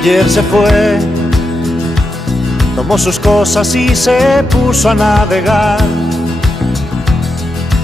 Ayer se fue, tomó sus cosas y se puso a navegar.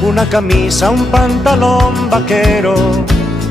Una camisa, un pantalón vaquero